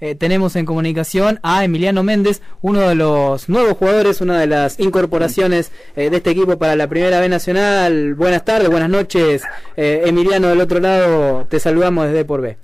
eh, tenemos en comunicación a Emiliano Méndez, uno de los nuevos jugadores, una de las incorporaciones eh, de este equipo para la Primera B Nacional. Buenas tardes, buenas noches. Eh, Emiliano, del otro lado, te saludamos desde por B.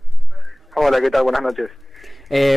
Hola, ¿qué tal? Buenas noches.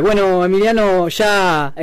bueno, Emiliano, ya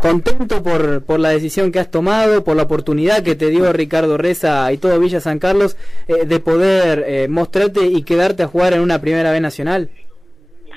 contento por, por la decisión que has tomado, por la oportunidad que te dio Ricardo Reza y todo Villa San Carlos eh, de poder eh, mostrarte y quedarte a jugar en una primera B nacional.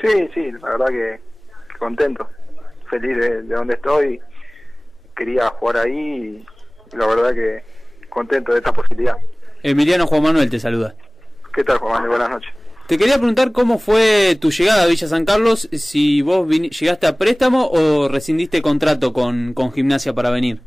Sí, sí, la verdad que, contento, feliz de, donde estoy, quería jugar ahí y la verdad que contento de esta posibilidad. Emiliano Juan Manuel te saluda. ¿Qué tal Juan Manuel? Buenas noches. Te quería preguntar cómo fue tu llegada a Villa San Carlos, si vos llegaste a préstamo o rescindiste contrato con, con Gimnasia para venir.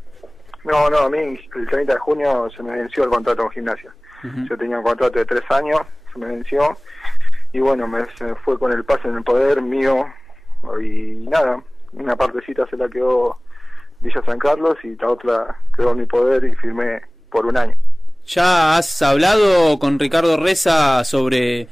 No, no, a mí el 30 de junio se me venció el contrato con Gimnasia. Yo tenía un contrato de tres años, se me venció y bueno, me, se fue con el pase en el poder mío y nada, una partecita se la quedó Villa San Carlos y la otra quedó en mi poder y firmé por un año. ¿Ya has hablado con Ricardo Reza sobre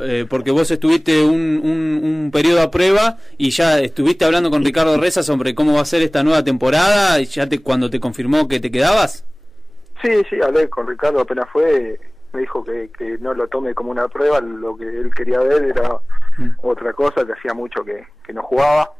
eh, porque vos estuviste un, un, periodo a prueba y ya estuviste hablando con Ricardo Reza sobre cómo va a ser esta nueva temporada, y ya te, cuando te confirmó que te quedabas. Sí, sí, hablé con Ricardo apenas fue, me dijo que, que no lo tome como una prueba, lo que él quería ver era mm. otra cosa, que hacía mucho que, que no jugaba,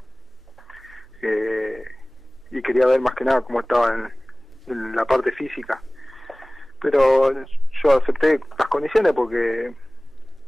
y quería ver más que nada cómo estaba en la parte física. Pero yo acepté las condiciones porque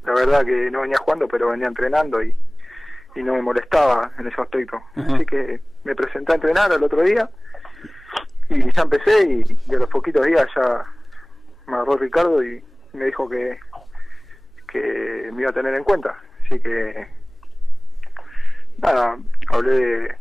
la verdad que no venía jugando, pero venía entrenando y, y no me molestaba en ese aspecto. Así que me presenté a entrenar el otro día y ya empecé y de los poquitos días ya me agarró Ricardo y me dijo que, que me iba a tener en cuenta. Así que, nada, hablé de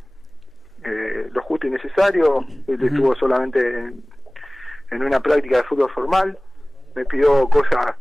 eh, lo justo y necesario. Él estuvo solamente en, en una práctica de fútbol formal. Me pidió cosas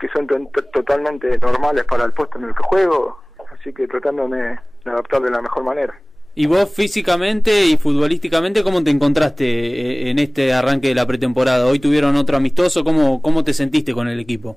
que son totalmente normales para el puesto en el que juego, así que tratándome de adaptar de la mejor manera. ¿Y vos físicamente y futbolísticamente cómo te encontraste eh, en este arranque de la pretemporada? Hoy tuvieron otro amistoso, ¿cómo, cómo te sentiste con el equipo?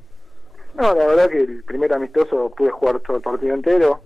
No, la verdad que el primer amistoso pude jugar todo el partido entero,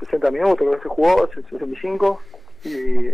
60, minutos creo que se jugó, 65, y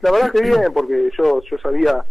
la verdad que bien, porque yo, yo sabía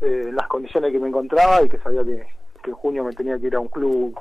eh, las condiciones que me encontraba y que sabía que, que en junio me tenía que ir a un club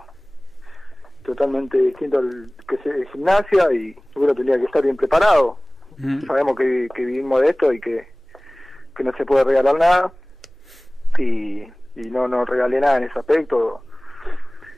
totalmente distinto al que se gimnasia y yo tenía que estar bien preparado. Sabemos que, vivimos de esto y que, que no se puede regalar nada. Y, y no, no regalé nada en ese aspecto.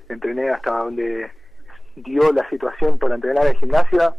Entrené hasta donde dio la situación para entrenar en gimnasia.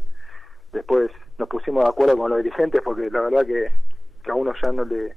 Después nos pusimos de acuerdo con los dirigentes porque la verdad que, a uno ya no le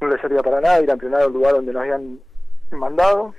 no le servía para nada ir a entrenar al lugar donde nos habían mandado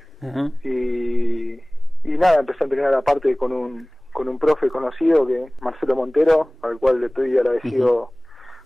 y, y nada, empecé a entrenar aparte con un, con un profe conocido que Marcelo Montero, al cual le estoy agradecido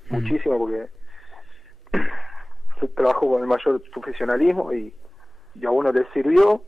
muchísimo porque trabajó con el mayor profesionalismo y, y a uno le sirvió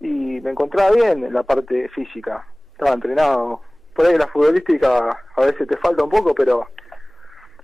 y me encontraba bien en la parte física, estaba entrenado. Por ahí la futbolística a veces te falta un poco, pero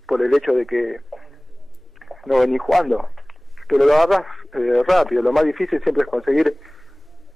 por el hecho de que no venís jugando pero lo agarras eh, rápido. Lo más difícil siempre es conseguir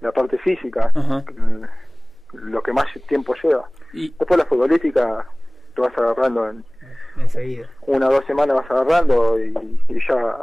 la parte física, lo que más tiempo lleva. ¿Y? Después la futbolística te vas agarrando en Enseguida. una o dos semanas vas agarrando y, ya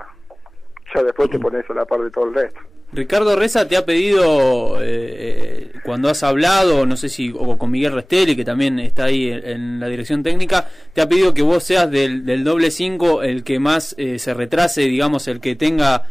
ya después te pones a la par de todo el resto. Ricardo Reza te ha pedido, eh, eh, cuando has hablado, no sé si o con Miguel Restelli, que también está ahí en, la dirección técnica, te ha pedido que vos seas del, del doble 5 el que más eh, se retrase, digamos, el que tenga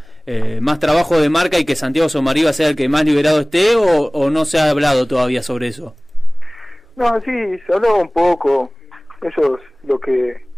más trabajo de marca y que Santiago Somariva sea el que más liberado esté, o, no se ha hablado todavía sobre eso? No, sí, se habló un poco. Ellos lo que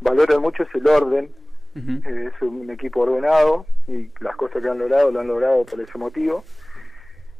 valoran mucho es el orden, es un equipo ordenado y las cosas que han logrado lo han logrado por ese motivo.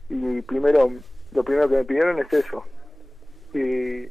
Y primero, lo primero que me pidieron es eso. Y,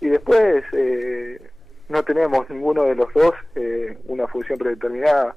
y después eh, no tenemos ninguno de los dos eh, una función predeterminada.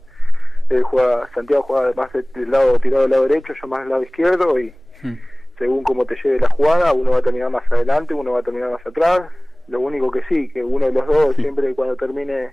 Él juega, Santiago juega más del lado tirado del lado derecho, yo más del lado izquierdo y según cómo te lleve la jugada, uno va a terminar más adelante, uno va a terminar más atrás. Lo único que sí, que uno de los dos siempre cuando termine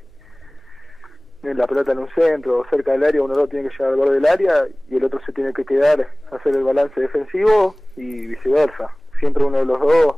la pelota en un centro o cerca del área, uno no tiene que llegar al borde del área y el otro se tiene que quedar, hacer el balance defensivo y viceversa. siempre uno de los dos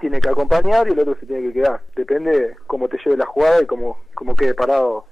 tiene que acompañar y el otro se tiene que quedar. Depende cómo te lleve la jugada y cómo, cómo quede parado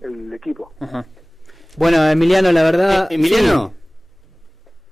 el equipo. Bueno, Emiliano, la verdad... Eh, Emiliano.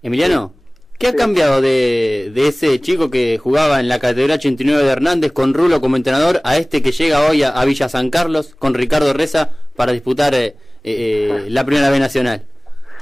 Emiliano. ¿Qué ha cambiado de, de, ese chico que jugaba en la Catedral 89 de Hernández con Rulo como entrenador a este que llega hoy a, Villa San Carlos con Ricardo Reza para disputar eh, eh, la Primera B Nacional?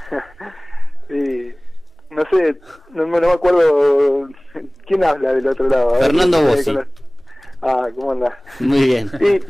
no sé, no, me acuerdo quién habla del otro lado. Fernando Bossi. Ah, ¿cómo anda? Muy bien.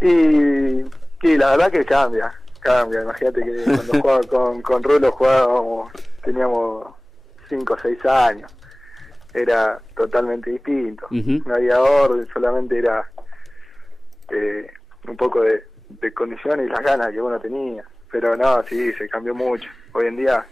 Y, y, la verdad que cambia, cambia. Imagínate que cuando jugaba con, con Rulo jugábamos, teníamos 5 o 6 años. Era totalmente distinto. No había orden, solamente era eh, un poco de, de condiciones y las ganas que uno tenía. Pero no, sí, se cambió mucho. Hoy en día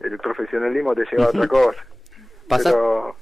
el profesionalismo te lleva a otra cosa. Pero,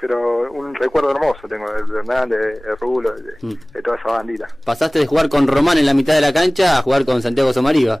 pero un recuerdo hermoso tengo de Hernández, de Rulo, mm. de, toda esa bandita. Pasaste de jugar con Román en la mitad de la cancha a jugar con Santiago Somariva.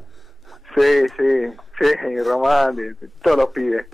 Sí, sí, sí, Román, todos los pibes.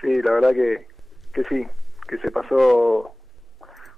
Sí, la verdad que, que sí, que se pasó,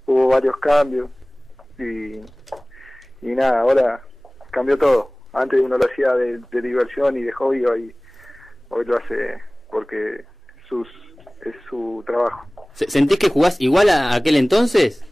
hubo varios cambios y, y nada, ahora cambió todo. Antes uno lo hacía de, diversión y de hobby, hoy, hoy lo hace porque sus, es su trabajo. ¿Sentís que jugás igual a aquel entonces?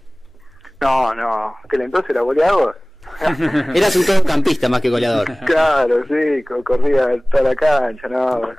No, no, aquel entonces era goleador. Eras un campista más que goleador. Claro, sí, corría toda la cancha, no.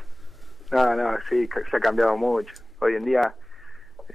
No, no, sí, se ha cambiado mucho. Hoy en día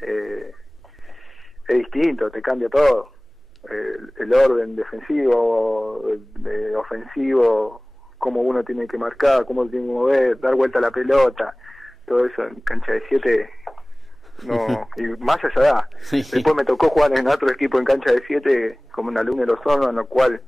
eh, es distinto, te cambia todo. El, orden defensivo, ofensivo, cómo uno tiene que marcar, cómo tiene que mover, dar vuelta a la pelota, todo eso en cancha de 7 no y más allá da. Después me tocó jugar en otro equipo en cancha de 7 como en alumno de los hornos, en lo cual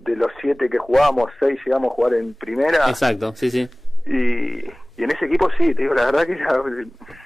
de los 7 que jugábamos, 6 llegamos a jugar en primera. Exacto, sí, sí. Y, y en ese equipo sí, te digo, la verdad que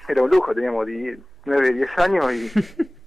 era, un lujo, teníamos 9, 10 años y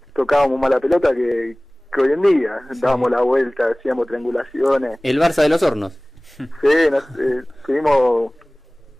tocábamos más la pelota que, que hoy en día. Dábamos la vuelta, hacíamos triangulaciones. El Barça de los Hornos. Sí, nos, eh,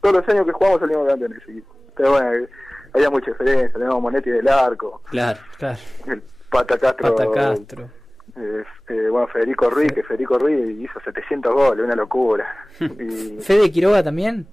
todos los años que jugamos salimos en ese equipo. Pero bueno, había mucha diferencia, teníamos Monetti del arco. Claro, claro. El Pata Castro. Pata Castro. Eh, eh, bueno, Federico Ruiz, que Federico Ruiz hizo 700 goles, una locura. y, ¿Fede Quiroga también?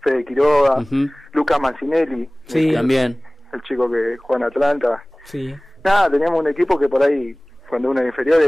Fede Quiroga, Lucas Mancinelli. Sí, también. El chico que juega en Atlanta. Sí. Nada, teníamos un equipo que por ahí, cuando uno era inferior,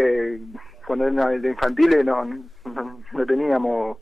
cuando era de infantiles, no, no, teníamos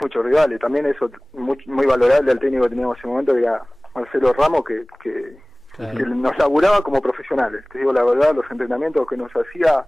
muchos rivales. También eso muy, muy valorable al técnico que teníamos en ese momento, que era Marcelo Ramos, que, que, nos laburaba como profesionales. Te digo la verdad, los entrenamientos que nos hacía,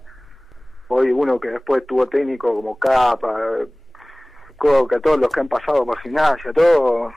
hoy uno que después tuvo técnico como Capa, Coca, todos los que han pasado por gimnasia, todo,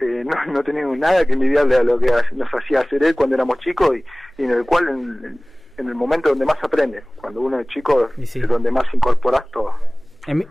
eh, no, no teníamos nada que envidiarle a lo que nos hacía hacer él cuando éramos chicos y, en el cual en, el momento donde más aprende, cuando uno es chico es donde más incorporas todo.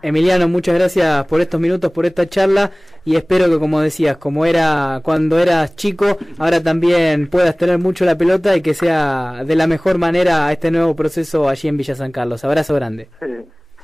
Emiliano, muchas gracias por estos minutos, por esta charla y espero que como decías, como era cuando eras chico, ahora también puedas tener mucho la pelota y que sea de la mejor manera este nuevo proceso allí en Villa San Carlos. Abrazo grande.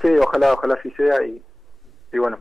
Sí, ojalá, ojalá así sea y, y bueno,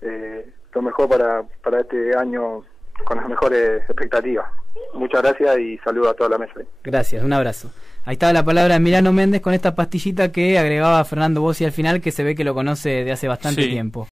eh, lo mejor para, para este año con las mejores expectativas. Muchas gracias y saludo a toda la mesa. Gracias, un abrazo. Ahí estaba la palabra de Milano Méndez con esta pastillita que agregaba Fernando Bossi al final, que se ve que lo conoce de hace bastante tiempo.